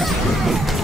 Let's go.